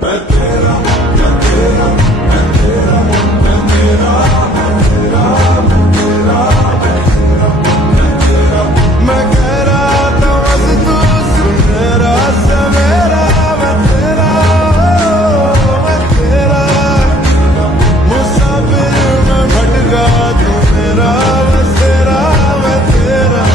Better